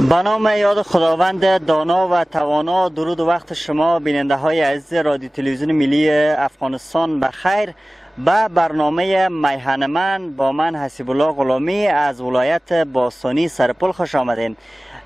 به نام یاد خداوند دانا و توانا درود وقت شما بیننده های عزیز رادیو تلویزیون ملی افغانستان بخیر به برنامه میهن من با من حسیب الله غلامی از ولایت باستانی سرپل خوش آمدین.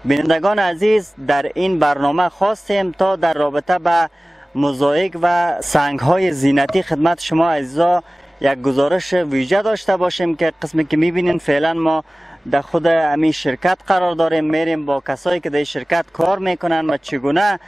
بینندگان عزیز در این برنامه خواستیم تا در رابطه به مزایک و سنگ های زینتی خدمت شما عزیزا یک گزارش ویژه داشته باشیم که قسمی که می‌بینین فعلا ما در خود امی شرکت قرار داریم. میریم با کسایی که در شرکت کار می‌کنن و چگونه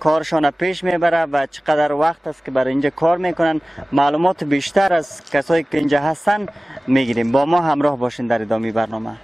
کارشان پیش می‌بره و چقدر وقت است که برای اینجا کار می‌کنن. معلومات بیشتر از کسایی که اینجا هستن می‌گیریم. با ما همراه باشین در ادامه برنامه.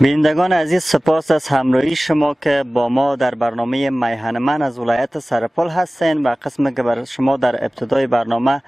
بینندگان عزیز سپاس از همراهی شما که با ما در برنامه میهن من از ولایت سرپل هستین و قسم که بر شما در ابتدای برنامه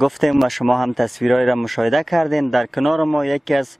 گفتیم و شما هم تصویرهایی را مشاهده کردین. در کنار ما یکی از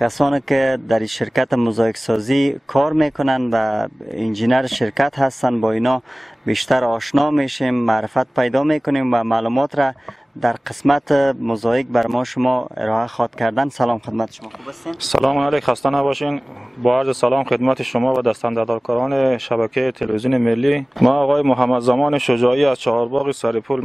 کسانی که در شرکت مزایک سازی کار می‌کنن و انجینر شرکت هستن با اینا بیشتر آشنا میشیم معرفت پیدا می‌کنیم و معلومات را در قسمت مزایک بر ما شما ارائه خواد کردن. سلام خدمت شما. خوب هستین؟ سلام علیکم خسته نباشین. با عرض سلام خدمت شما و دستاندرکاران شبکه تلویزیون ملی. ما آقای محمد زمان شجاعی از چهارباغ سرپول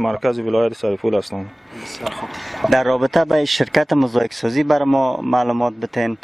مرکز ولایت سرپول هستم. بسیار خوب. در رابطه با شرکت مزایک سازی بر ما معلومات بتین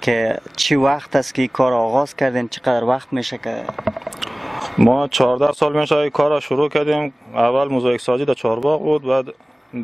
که چی وقت است که کار آغاز کردین چقدر وقت میشه که ما 14 سال میشه کار را شروع کردیم. اول مزایک سازی در چهارباغ بود بعد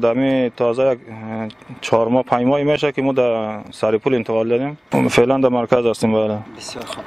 دمی تازه یک چهار ماه پنج ماه میشه که ما در سریپول انتقال دادیم. فعلا در مرکز هستیم بله. بسیار خوب.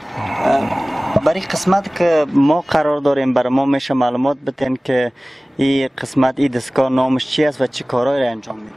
برای قسمت که ما قرار داریم برای ما میشه معلومات بتین که این قسمت این دستگاه نامش چی است و چه کارهایی را انجام میده؟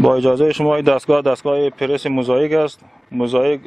با اجازه شما این دستگاه دستگاه پرس موزاییک است. موزاییک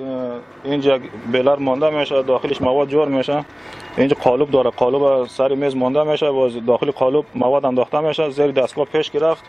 اینجا بلر مانده میشه داخلش مواد جور میشه. اینجا قالب داره قالب سر میز مانده میشه باز داخل قالب مواد انداخته میشه زیر دستگاه پیش گرفت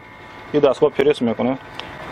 این دستگاه پرس می‌کنه.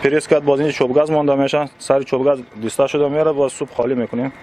پرس کرد باز اینجا چوبگاز مانده میشه سر چوبگاز دیسته شده میره باز سوپ خالی می‌کنیم.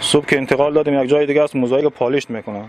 سوپ که انتقال دادیم یک جای دیگه است موزاییک پالیشت می‌کنه.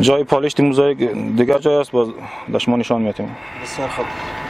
جای پالیشت موزاییک دیگر جای است باز دشما نشان میتیم. بسیار خوب.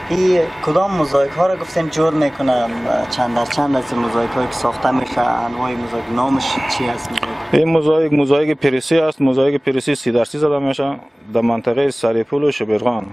این کدام موزاییک ها را گفتین جور می‌کنه چند در چند از موزاییک هایی که ساخته میشه؟ انواع موزاییک نامش چی هست این موزاییک موزاییک پریسی است موزاییک پریسی سی درسی زده میشه در منطقه سریپول و شبرغان.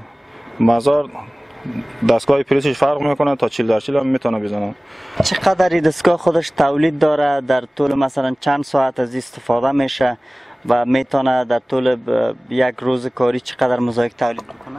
مزار دستگاه پریسیش فرق می‌کنه تا 40 در 40 هم می‌تونه بزنه. چقدر این دستگاه خودش تولید داره؟ در طول مثلا چند ساعت از استفاده میشه و می‌تونه در طول یک روز کاری چقدر موزاییک تولید بکنه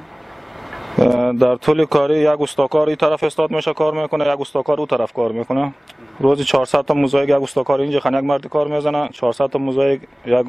در طول کاری یک استاکار این طرف استاد میشه کار می‌کنه یک استاکار اون طرف کار می‌کنه. روزی 400 تا موزاییک یک استاکار اینجا خن یک مرد کار می‌زنه 400 تا موزاییک یک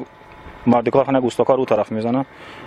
مرد کار خن یک استاکار اون طرف می‌زنه.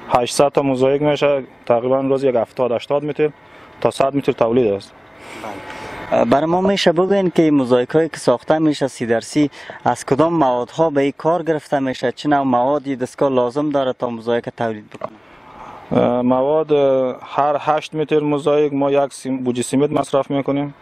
800 تا موزاییک میشه تقریبا روز یک 70 80 متر تا 100 متر تولید است. برای ما میشه بگوین که موزاییک هایی که ساخته میشه سی در سی از کدام مواد ها به این کار گرفته میشه؟ چه نوع موادی دستگاه لازم داره تا موزاییک تولید بکنه؟ مواد هر 8 متر موزاییک ما یک بوجی سیمت مصرف می‌کنیم.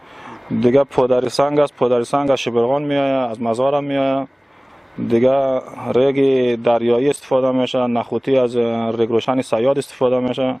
دیگه پودری سنگ است پودری سنگ از شبرغان میآید از مزار هم میآید. دیگه رگ دریایی استفاده میشه نخوتی از رگ روشن سیاد استفاده میشه.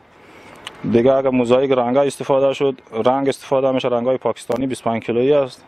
دیگه اگر موزاییک رنگ استفاده شد رنگ استفاده میشه رنگ های پاکستانی 25 کیلویی است.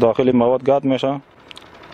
داخل مواد گرد میشه.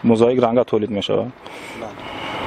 موزاییک رنگ تولید میشه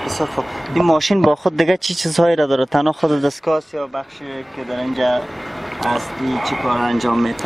بسیار خوب این ماشین با خود دیگه چی چیزهایی را داره؟ تنها خود دستگاه یا بخشی که در اینجا هستی چی کار انجام میده؟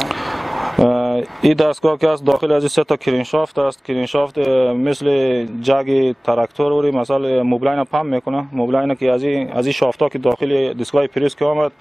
این دستگاه که است داخل از سه تا کرینشافت است. کرینشافت مثل جگ تراکتور وری مثلا موبلاین پمپ می‌کنه. موبلاین که از این از این شافتا که داخل دستگاه پریس که آمد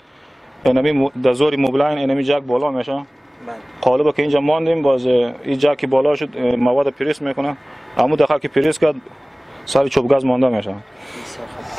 اینمی در زور موبلاین اینمی جگ بالا میشه. قالب که اینجا ماندیم باز این جک که بالا شد مواد پریس می‌کنه. اما داخل که پریس کرد سر چوب گاز مانده میشه.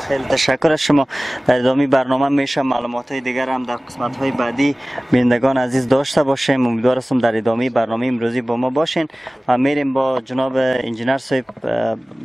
خیلی تشکر از شما. در ادامه برنامه میشه. معلومات های دیگر هم در قسمت های بعدی بینندگان عزیز داشته باشیم. امیدوار هستم در ادامه برنامه امروزی با ما باشین و میریم با جناب انجینر صاحب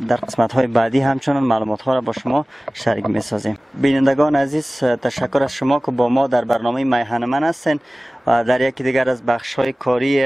در قسمت های بعدی همچنان معلومات ها را با شما شریک می‌سازیم. بینندگان عزیز تشکر از شما که با ما در برنامه میهن من هستین. در یکی دیگر از بخش های کاری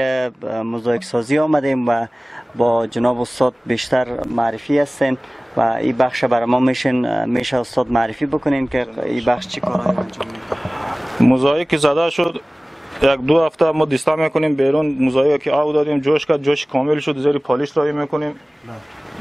موزاییک سازی آمدیم و با جناب استاد بیشتر معرفی هستین و این بخش برای ما میشن میشه استاد معرفی بکنین که این بخش چی کارهایی انجام میده. موزاییک زده شد. یک دو هفته ما دیستا می‌کنیم بیرون. موزاییک که آو دادیم جوش کرد جوش کامل شد. زیر پالیش رایی می‌کنیم.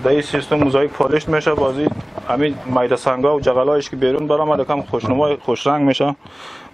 در این سیستم موزاییک پالیش میشه بازی همین مایده سنگا و جغلایش که بیرون برآمده کم خوشنما خوش رنگ میشه.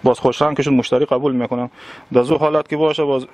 باز خوش رنگ شد مشتری قبول می‌کنه در زو حالت که باشه باز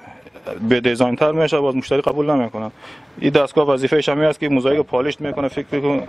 به دیزاین تر میشه باز مشتری قبول نمی‌کنه این دستگاه وظیفه همین است که موزاییک پالیش می‌کنه فکر کن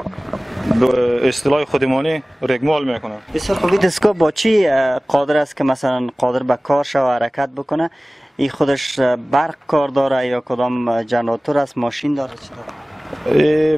اصطلاح خودمانی رگمال می‌کنه. بسیار خوبی دستگاه با چی قادر است که مثلا قادر به کار شو حرکت بکنه؟ این خودش برق کار داره یا کدام جنراتور است؟ ماشین داره؟ چی داره؟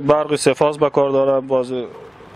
برق سفاز به کار داره باز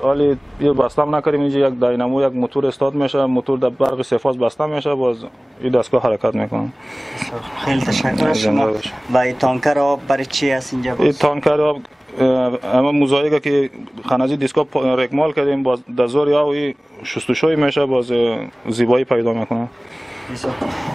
حالی یه بستم نکردیم اینجا یک داینامو یک موتور استاد میشه موتور در برق سفاز بسته میشه باز این دستگاه حرکت می‌کنه خیلی تشکر شما. و این تانکر آب برای چی هست اینجا باز؟ این تانکر آب اما موزاییک که خنازی دیسکو رکمال کردیم باز در زور یا شستشوی میشه باز زیبایی پیدا می‌کنه.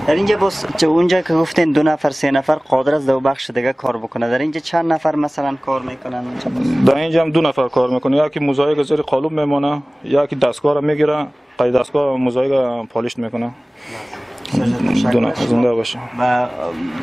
در اینجا باز اونجا که گفتین دو نفر سه نفر قادر از دو بخش دیگه کار بکنه در اینجا چند نفر مثلا کار می‌کنن در اینجا هم دو نفر کار می‌کنه یکی موزاییک زیر قالب میمونه یکی دستگاه رو می‌گیره قید دستگاه موزاییک پالیش می‌کنه زنده باشه. و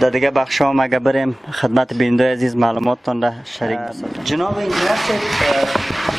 در دیگه بخش هم اگه بریم خدمت بیننده عزیز معلوماتتان را شریک بسازیم جناب انجینر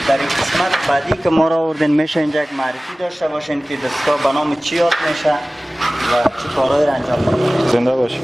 در این قسمت بعدی که ما را آوردین میشه اینجا یک معرفی داشته باشین که دستگاه به نام چی یاد میشه و چه کارهایی را انجام میده زنده باشه.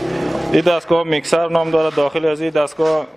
این دستگاه میکسر نام داره. داخل از این دستگاه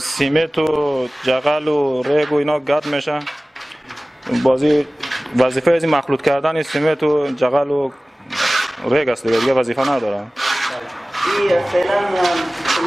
سیمت و جغل و ریگ و اینا گرد میشه. بازی وظیفه از این مخلوط کردن سیمت و جغل و ریگ است دیگه دیگه وظیفه نداره این فعلا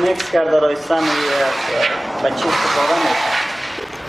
میکس کرده رایستان به چی استفاده میشه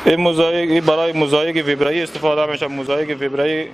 این موزاییک برای موزاییک ویبرایی استفاده میشه موزاییک ویبرایی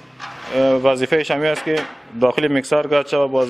وظیفه شمی است که داخل میکسر گرد شود. باز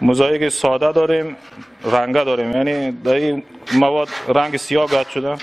موزاییک ساده داریم رنگه داریم. یعنی در این مواد رنگ سیاه گرد شده.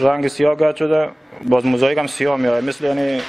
رنگ سیاه گرد شده. باز موزاییک هم سیاه میاد مثل یعنی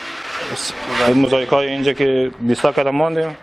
موزاییک های اینجا که بیستا کده ماندیم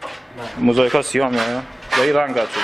موزاییک ها سیاه میاد در این رنگ گرد شده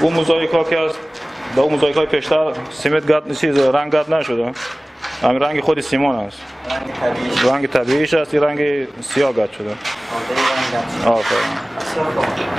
اون موزاییک ها که از در اون موزاییک های پیشتر سیمت گرد چیز رنگ گرد نشده همین رنگ خود سیمان است رنگ طبیعیش است رنگ سیاه گرد شده آفرین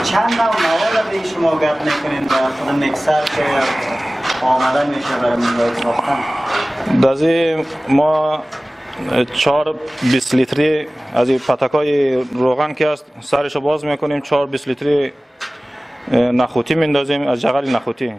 چند نوع مواد به شما گرد می‌کنید در خود میکسر که آماده میشه برای موزاییک ساختن دازی ما چهار 20 لیتری از این پتکای روغن که است سرش باز می‌کنیم چهار 20 لیتری نخوتی میندازیم از جغل نخوتی.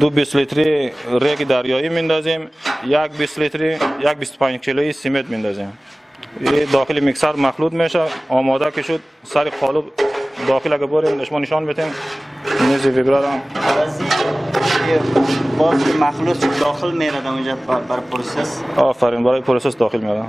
دو 20 لیتری ریگ دریایی میندازیم یک 20 لیتری یک 25 کیلویی سیمت میندازیم. این داخل میکسر مخلوط میشه آماده که شد سر قالب داخل اگه بریم نشان بتیم نیز ویبرا باز مخلوط داخل میره اونجا برای پروسس. آفرین برای پروسس داخل میره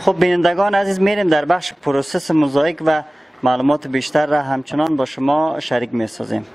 خب بینندگان عزیز میریم در بخش process موزاییک و معلومات بیشتر را همچنان با شما شریک می‌سازیم.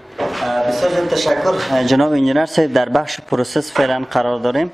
بسیار تشکر. جناب انجینر صاحب در بخش process فعلا قرار داریم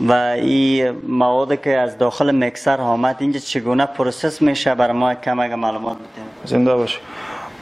و این مواد که از داخل میکسر آمد اینجا چگونه process میشه برای ما کم اگه معلومات بدیم؟ زنده باش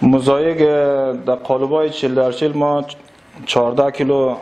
موزاییک در قالبای 40 در 40 ما 14 کیلو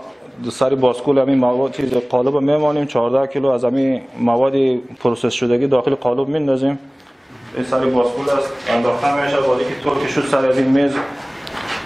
سر باسکول همین مواد چیز قالب میمانیم 14 کیلو از همین مواد process شدگی داخل قالب میندازیم. این سر باسکول است. انداخته میشه. بازی که طور که شد سر از این میز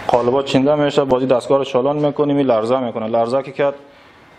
قالبا چینده میشه. بازی دستگاه رو چالان می‌کنیم. این لرزه می‌کنه. لرزه که کرد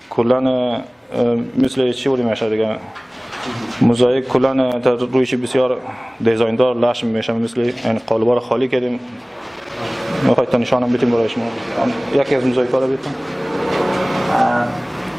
کلا مثل چی بودی میشه دیگه؟ موزاییک کلا رویش بسیار دیزاین دار لش میشه. مثل این قالبار خالی کردیم. می‌خواید تا نشانم بیتیم برای شما. یکی از موزاییک رو بیتیم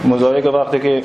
موزاییک وقتی که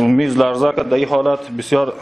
میز لرزه کرد در این حالت بسیار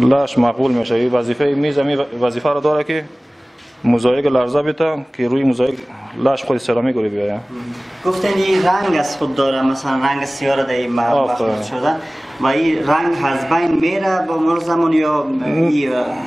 لش مقبول میشه. این وظیفه میز می وظیفه را داره که موزاییک لرزه بیته که روی موزاییک لش خود سرامیک رو بیاید گفتن این رنگ از خود داره. مثلا رنگ سیاه را در این شده. و این رنگ از بین میره با مرور زمان یا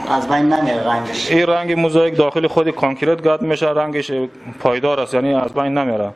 از بین نمیره رنگش. این رنگ موزاییک داخل خود کانکریت گد میشه رنگش پایدار است یعنی از بین نمیره.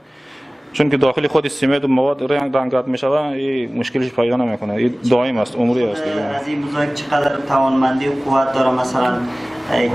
چون که داخل خود سیمنت و مواد رنگ رنگ گد میشه این مشکلش پیدا نمی‌کنه. این دائم است عمری است از این موزاییک چقدر توانمندی و قوت داره؟ مثلا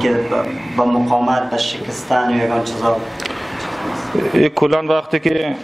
که با مقاومت به شکستن یا یگان چیزا؟ این کلا وقتی که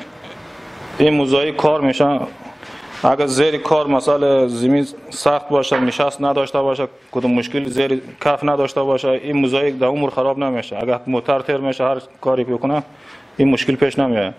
این موزاییک کار میشه اگر زیر کار مثلا زمین سخت باشه نشست نداشته باشه کدوم مشکل زیر کف نداشته باشه این موزاییک در عمر خراب نمیشه اگر موتور تر میشه هر کاری بکنه این مشکل پیش نمیاد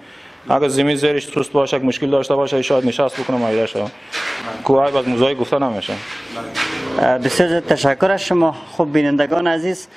اگر زمین زیرش سست باشه مشکل داشته باشه شاید نشست بکنه مایده شه کوهای از موزاییک گفته نمیشه بسیار تشکر از شما خوب بینندگان عزیز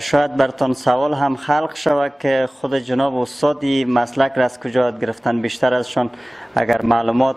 شاید برتان سوال هم خلق شود که خود جناب استادی مسلک را از کجا گرفتن بیشتر ازشان اگر معلومات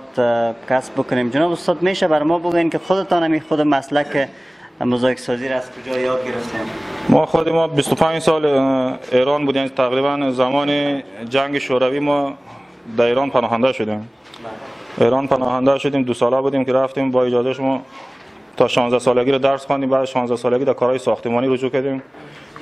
کسب بکنیم. جناب استاد میشه بر ما بگوین که خودتان همی خود مسلک موزاییک سازی را از کجا یاد گرفتیم ما خود ما 25 سال ایران بودیم تقریبا زمان جنگ شوروی ما در ایران پناهنده شدیم. ایران پناهنده شدیم. دو ساله بودیم که رفتیم. با اجازه شما تا 16 سالگی رو درس خواندیم بعد 16 سالگی در کارهای ساختمانی رجوع کردیم.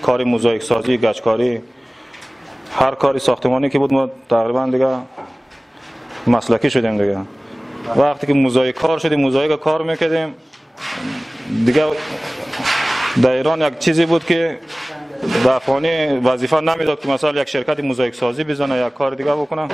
کاری موزاییک سازی گچکاری. هر کاری ساختمانی که بود ما تقریبا دیگه مسلکی شدیم دیگه. وقتی که موزاییک کار شدیم موزاییک کار می‌کردیم. دیگه در ایران یک چیزی بود که دفعانی وظیفه نمی‌داد که مثلا یک شرکت موزاییک سازی بزنه یک کار دیگه بکنه.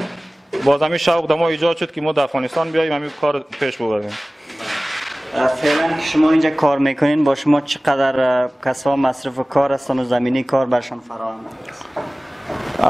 باز همین شوق در ما ایجاد شد که ما در افغانستان بیاییم همین کار پیش ببریم. فعلا که شما اینجا کار می‌کنین. با شما چقدر کسا مصرف کار هستن و زمینی کار برشان فراهم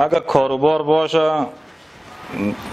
اگر کاروبار باشه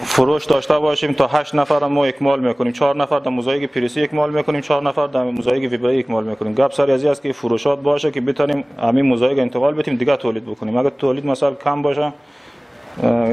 فروش داشته باشیم تا 8 نفر ما اکمال می‌کنیم. 4 نفر در موزاییک پریسی اکمال می‌کنیم 4 نفر در موزاییک ویبرایی اکمال می‌کنیم. گپ سری از است که فروشات باشه که بتونیم همین موزاییک انتقال بدیم دیگه تولید بکنیم. اگر تولید مثلا کم باشه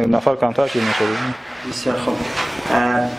نفر کمتر شد میشه بسیار خوب.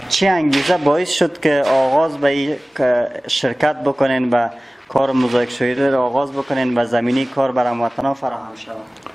چه انگیزه باعث شد که آغاز به شرکت بکنین و کار موزاییک شویی را آغاز بکنین و زمینی کار برای هموطنان فراهم شود؟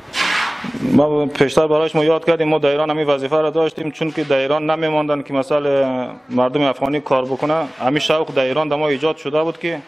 ما پیشتر برایش ما یاد کردیم ما در ایران همین وظیفه را داشتیم چون که در ایران نمیماندن که مثلا مردم افغانی کار بکنه. همین شوق در ایران در ما ایجاد شده بود که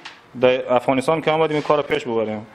در افغانستان که آمدیم کار پیش ببریم.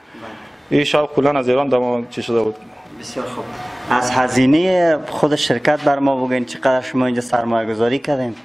این شوق کلا از ایران در ما چی شده بود؟ بسیار خوب. از هزینه خود شرکت بر ما بگین چقدر شما اینجا سرمایه گذاری کردیم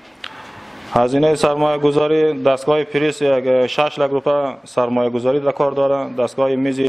هزینه سرمایه گذاری دستگاه پریس یک 6 لک روپه سرمایه گذاری در کار داره. دستگاه میز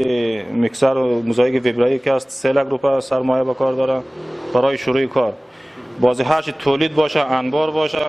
میکسر و موزاییک ویبرایی که است 3 لک روپه سرمایه به کار داره برای شروع کار. بازی هر چی تولید باشه انبار باشه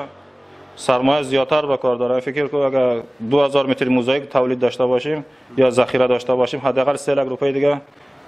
سرمایه زیادتر به کار داره. فکر کنم اگر 2000 متر موزاییک تولید داشته باشیم یا ذخیره داشته باشیم حداقل 3 لک روپه دیگه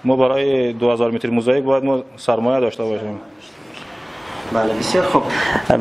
ما برای 2000 متر موزاییک باید ما سرمایه داشته باشیم. بله بسیار خوب.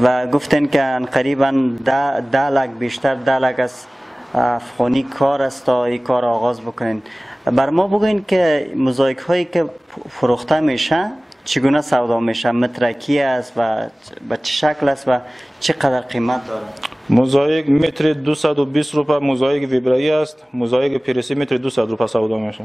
و گفتن که قریبا ده, ده لک بیشتر ده لک از افغانی کار است تا این کار آغاز بکنین. بر ما بگوین که موزاییک هایی که فروخته میشه چگونه سودا میشه؟ مترکی است و به چه شکل است و چقدر قیمت داره؟ موزاییک متر 220 روپه موزاییک ویبرایی است. موزاییک پریسی متر 200 روپه سودا میشه.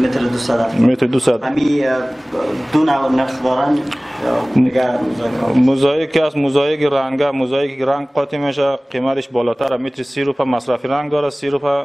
متر 200 متر 200 همی دو نوع نرخ دارن موزاییک است موزاییک رنگ موزاییک رنگ قاطی میشه. قیمتش بالاتر متر 30 روپه مصرف رنگ داره 30 روپه.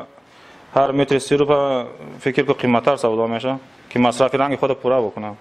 هر متر 30 روپه فکر کو قیمتتر سودا میشه که مصرف رنگ خود پورا بکنه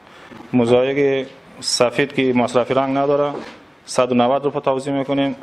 موزاییک سفید که مصرف رنگ نداره 190 روپه توزیع می‌کنیم.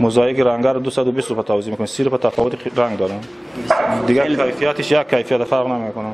موزاییک رنگ رو 220 روپه توزیع می‌کنیم. 30 روپه تفاوت رنگ داره دیگه کیفیتش یک کیفیت فرق نمی‌کنه.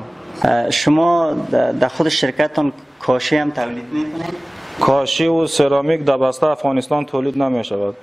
شما در خود شرکتتون کاشی هم تولید می‌کنید؟ کاشی و سرامیک در بسته افغانستان تولید نمی شود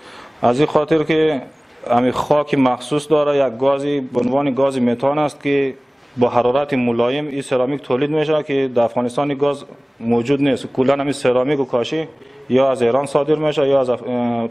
از این خاطر که همین خاک مخصوص داره یک گازی به عنوان گاز متان است که با حرارت ملایم این سرامیک تولید میشه که در افغانستان گاز موجود نیست. کلا همین سرامیک و کاشی یا از ایران صادر میشه یا از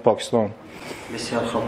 پاکستان. بسیار خوب.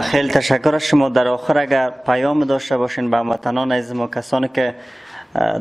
خیلی تشکر از شما. در آخر اگر پیام داشته باشین به هموطنان عزیز ما کسانی که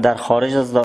در خارج از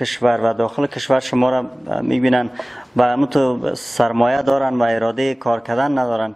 کشور و داخل کشور شما را می‌بینن و تو سرمایه دارن و اراده کار کردن ندارن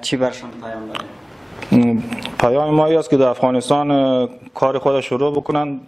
چی برشون پیام دارین؟ پیام ما است که در افغانستان کار خود شروع بکنن.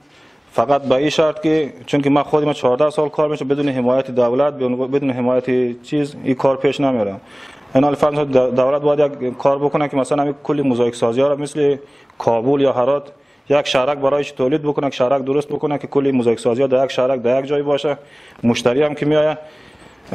فقط به این شرط که چون که من خودم 14 سال کار میشه بدون حمایت دولت بدون حمایت چیز این کار پیش نمیره. این حال دولت باید یک کار بکنه که مثلا همین کلی موزاییک سازی ها را مثل کابل یا هرات یک شهرک برایش تولید بکنه یک شهرک درست بکنه که کلی موزاییک سازی ها در یک شهرک در یک جای باشه. مشتری هم که میایه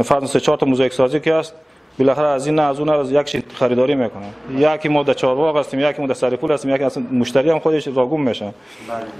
فرض سه چهار تا موزاییک سازی که است بالاخره از این از اون از یک خریداری می‌کنه. یکی ما در چهارباغ هستیم یکی ما در سرپول هستیم یکی اصلا مشتری هم خودش راگوم میشه. بله.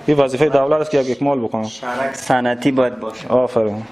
این وظیفه دولت است که یک اکمال بکنه. شهرک صنعتی باید باشه. آفرین.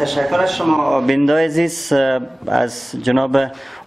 تشکر از شما. بینده عزیز از جناب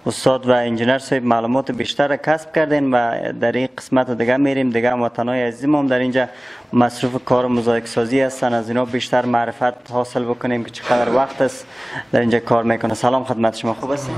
استاد و انجینر صاحب معلومات بیشتر کسب کردین و در این قسمت دیگه میریم. دیگه وطنای عزیزم هم در اینجا مصروف کار مزایک سازی هستن. از اینا بیشتر معرفت حاصل بکنیم که چقدر وقت است در اینجا کار می‌کنه. سلام خدمت شما. خوب هستین؟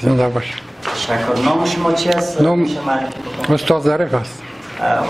زنده باش. تشکر نام شما چی است؟ نام استاد ظریف است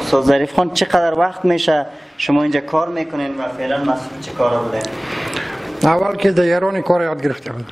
استاد ظریف خان چقدر وقت میشه شما اینجا کار می‌کنین و فعلا مسئول چه کارا بودین اول که در ایران کار یاد گرفته بودم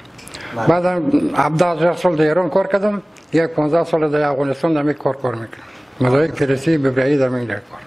بعدم 17 سال در ایران کار کردم یک 15 سال در افغانستان در کار کار می‌کنم مزایک پرسی ببرایی در اینجا کار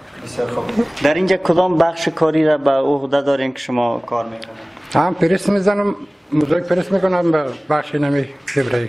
در اینجا کدام بخش کاری را به عهده دارین که شما کار می‌کنید هم پرس می‌زنم مزایک پرس می‌کنم به بخش نمی ببرایی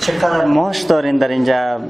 چقدر ماش دارین در اینجا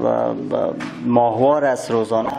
ماهوار از روزانه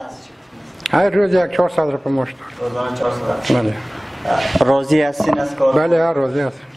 هر روز یک 400 روپیه ماش دارم روزانه 400 بله راضی هستین از کار بله هر راضی هستم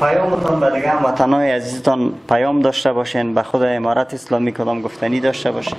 پیامتان به دیگه وطنای عزیزتان پیام داشته باشین به خود امارت اسلامی کدام گفتنی داشته باشین.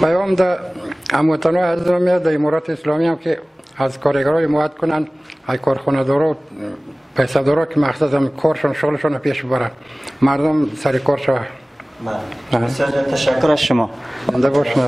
پیام ده هموطنای عزیزم میاد در امارت اسلامی هم که از کارگرای حمایت کنن از کارخانه دارا پیسه دارا که مقصد هم کارشون شغلشون پیش برن مردم سر کار شوه بله. بسیار تشکر از شما. زنده باشین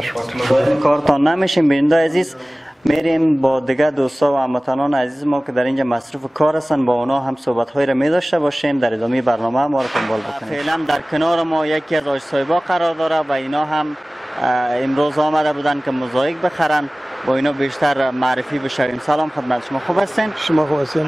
کارتان نمیشیم. بینده عزیز میریم با دیگه دوستا و هموطنان عزیز ما که در اینجا مصروف کار هستن با اونا هم صحبت های را می داشته باشیم. در ادامه برنامه ما رو دنبال بکنیم. فعلا در کنار ما یکی از آج قرار داره و اینا هم امروز آمده بودن که مزایک بخرن. با اینا بیشتر معرفی بشویم. سلام خدمت شما. خوب هستین؟ شما خوب هستین؟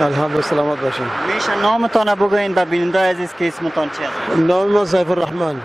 الحمدلله سلامت باشین. میشه نامتان بگوین به بیننده عزیز که اسمتان چی است نام ما سیف الرحمن.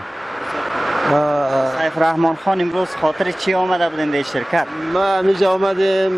سیف رحمان خان امروز خاطر چی آمده بودین در شرکت؟ ما همیشه آمدیم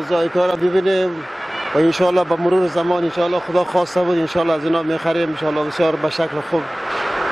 مزایکه را ببینیم و انشاءالله به مرور زمان انشاءالله خدا خواسته بود انشاءالله از اینا می‌خریم. انشاءالله بسیار به شکل خوب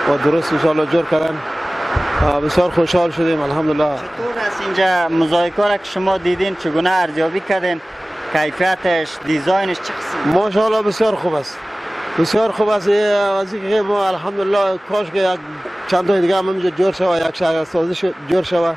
و درست انشاءالله جور کردن. بسیار خوشحال شدیم الحمدلله. چطور است اینجا مزایکه را که شما دیدین؟ چگونه ارزیابی کردین؟ کیفیتش دیزاینش چه قسم ماشاءالله بسیار خوب است. بسیار خوب است. از اینکه ما الحمدلله کاش که یک چند تا دیگه هم اینجا جور شوه یک شهر سازی جور شوه.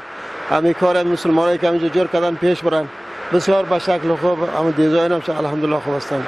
همین کار مسلمانایی که اینجا جور کردن پیش برن. بسیار به شکل خوب اما دیزاین هم الحمدلله خوب هستن.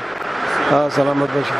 سلامت باشید.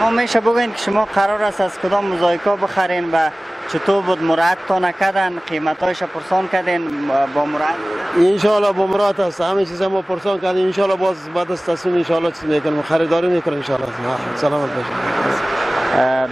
ما میشه بگوین که شما قرار است از کدام مزایکا بخرین و چطور بود مراد تا نکردن قیمتایش پرسان کردین با مراد ان با مراد است. همه چیز ما پرسان کردیم. ان باز بعد از تصمیم ان شاء چیز می‌کنیم. خریداری می‌کنیم ان سلامت باشید.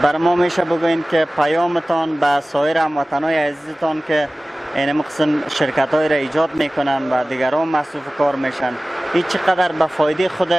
بر ما میشه بگوین که پیامتان به سایر هموطنای عزیزتان که این مقصن شرکت های را ایجاد می‌کنن و دیگران مصروف کار میشن این چقدر به فایده خود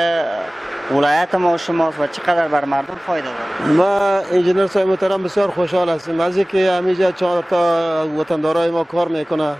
ولایت ما و شماست و چقدر بر مردم فایده داره ما انجینر صاحب محترم بسیار خوشحال هستیم. از اینکه همیشه چهار تا وطندارای ما کار می‌کنه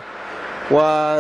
و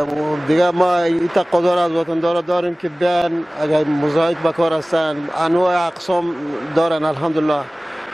دیگه ما این تقاضا از وطندارا داریم که بیان اگر مزایک به کار هستن. انواع اقسام دارن الحمدلله.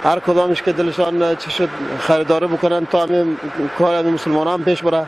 هر کدامش که دلشان چی شد خریداری بکنن تا همین کار همین مسلمان هم پیش بره.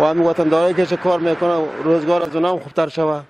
و همین وطندارایی که چه کار می‌کنه روزگار از اونها هم خوبتر شود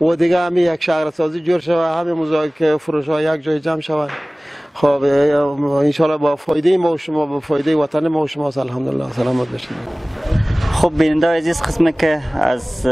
و دیگه همین یک شهر سازی جور شود همین مزایک فروش ها یک جای جمع شود خب ان با فایده ما و شما با فایده وطن ما و شما الحمدلله. سلامت باشید. خب بیننده عزیز قسمی که از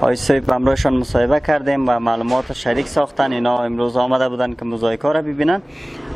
آیسای بمروشان مصاحبه کردیم و معلومات شریک ساختن اینا امروز آمده بودن که مزایکا را ببینن.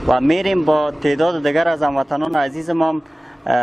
و میریم با تعداد دیگر از هموطنان عزیز ما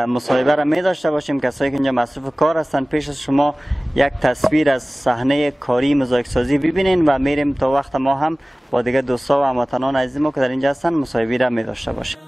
مصاحبه را می داشته باشیم. کسایی که اینجا مصروف کار هستند. پیش از شما یک تصویر از صحنه کاری مزایک سازی ببینین و میریم تا وقت ما هم با دیگه دوستا و هموطنان عزیز ما که در اینجا هستن مصاحبه را می داشته باشیم.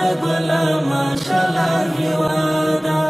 د ګل ماشاءالله هیوادا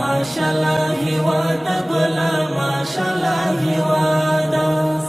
ماشاءالله هیوادا ګل ماشاءالله هیوادا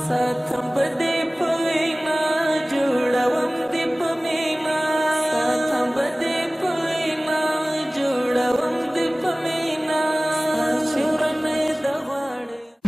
ساتم په دې پوینا جوړوم دې په مینا ساتم په دې پوینا جوړوم دې په مینا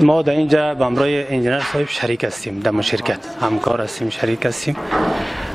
ما در اینجا به همراه انجینر صاحب شریک هستیم در شرکت. همکار هستیم شریک هستیم.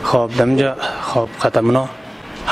خب در اینجا خب ختمنا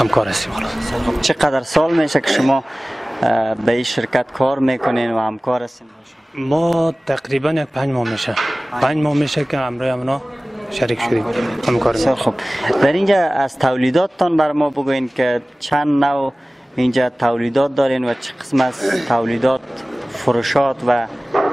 همکار هستیم خلاص چقدر سال میشه که شما به این شرکت کار می‌کنین و همکار هستیم ما تقریبا یک پنج ماه میشه. پنج ماه میشه که امرای امنا شریک شدیم. همکار خب در اینجا از تولیداتتان بر ما بگوین که چند نوع اینجا تولیدات دارین و چه قسم از تولیدات فروشات و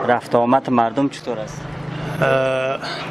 رفت آمد مردم چطور است؟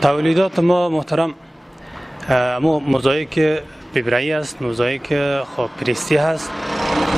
تولیدات ما محترم مو موزاییک بیبرایی است موزاییک خب پریستی هست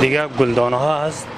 دیگه گلدانه ها هست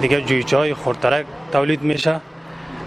دیگه جویچه های خورترک تولید میشه.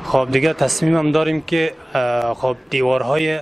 خب دیگه تصمیم هم داریم که خب دیوارهای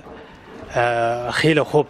خیلی خوب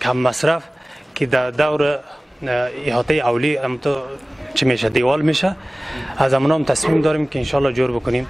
کم مصرف که در دور احاطه اولی هم تو چی میشه دیوال میشه. از امون هم تصمیم داریم که انشالله جور بکنیم.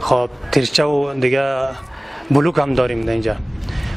خب ترچه و دیگه بلوک هم داریم در اینجا.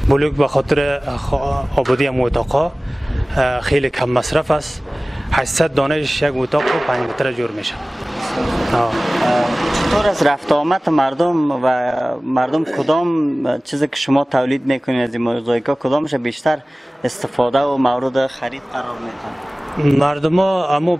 بلوک به خاطر آبادی هم اتاقا خیلی کم مصرف است. 800 دانش یک اتاق و 5 متر جور میشه. چطور از رفت آمد مردم و مردم کدام چیزی که شما تولید می‌کنید از این موزاییکا کدامش بیشتر استفاده و مورد خرید قرار میتن مردم ها اما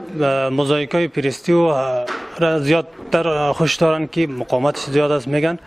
موزاییک های پریستی و را زیادتر خوش دارن که مقامتش زیاد است میگن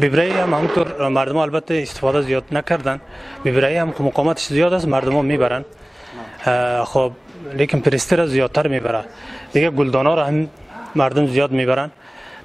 بیبرایی هم همونطور مردم البته استفاده زیاد نکردن بیبرایی هم مقامتش زیاد است مردم ها می‌برن خب لیکن پریستی را زیادتر می‌بره دیگه گلدانا را هم مردم زیاد می‌برن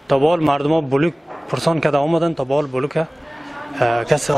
تا بال مردم ها بلوک پرسان کده آمدن تا بال بلوک کس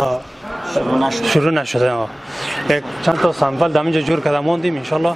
شروع نشده یک چند تا سامپل دمیجا جور کده موندیم انشالله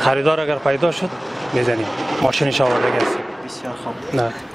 خریدار اگر پیدا شد می‌زنیم ماشینش آورده گستیم بسیار خوب.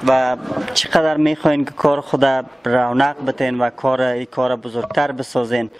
و چقدر می‌خواین که کار خود رونق بتین و کار ای کار بزرگتر بسازین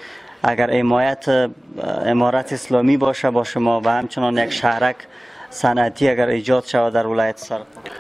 اگر حمایت امارت اسلامی باشه با شما و همچنان یک شهرک صنعتی اگر ایجاد شود در ولایت سرپل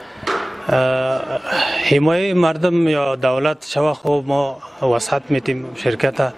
حمایه مردم یا دولت شوه خوب ما وسط میتیم شرکت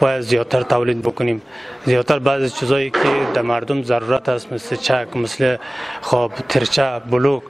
باید زیادتر تولید بکنیم. زیادتر بعض چیزایی که در مردم ضرورت است مثل چک مثل خواب ترچه بلوک.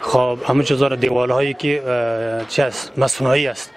خب همه چیزا را دیوال هایی که چی است مصنوعی است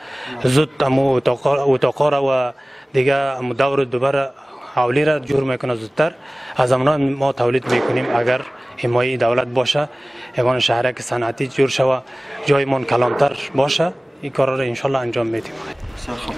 زود همو اتاقا را و دیگه دور دوباره اولی را جور می‌کنه زودتر. از امنا ما تولید می‌کنیم اگر حمایه دولت باشه. یگان شهرک صنعتی جور شوه جایمون کلانتر باشه. این کار را انشالله انجام میدیم.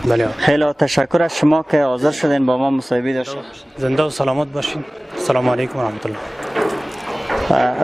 بله. خیلی تشکر از شما که حاضر شدین با ما مصاحبه داشتید زنده و سلامت باشین. سلام علیکم و رحمت الله.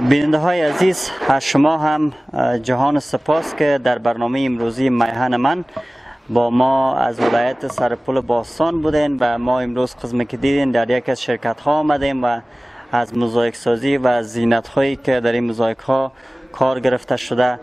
بیننده های عزیز از شما هم جهان سپاس که در برنامه امروزی میهن من با ما از ولایت سرپل باستان بودین و ما امروز قسمی که دیدین در یک از شرکت ها آمدیم و از موزاییک سازی و زینت هایی که در این موزاییک ها کار گرفته شده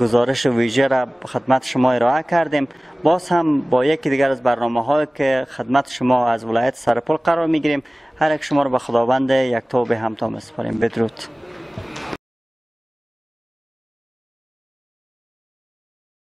گزارش ویژه را خدمت شما ارائه کردیم. باز هم با یکی دیگر از برنامه های که خدمت شما از ولایت سرپل قرار می گیریم هر یک شما رو به خداوند یک به همتا مسپاریم بدرود.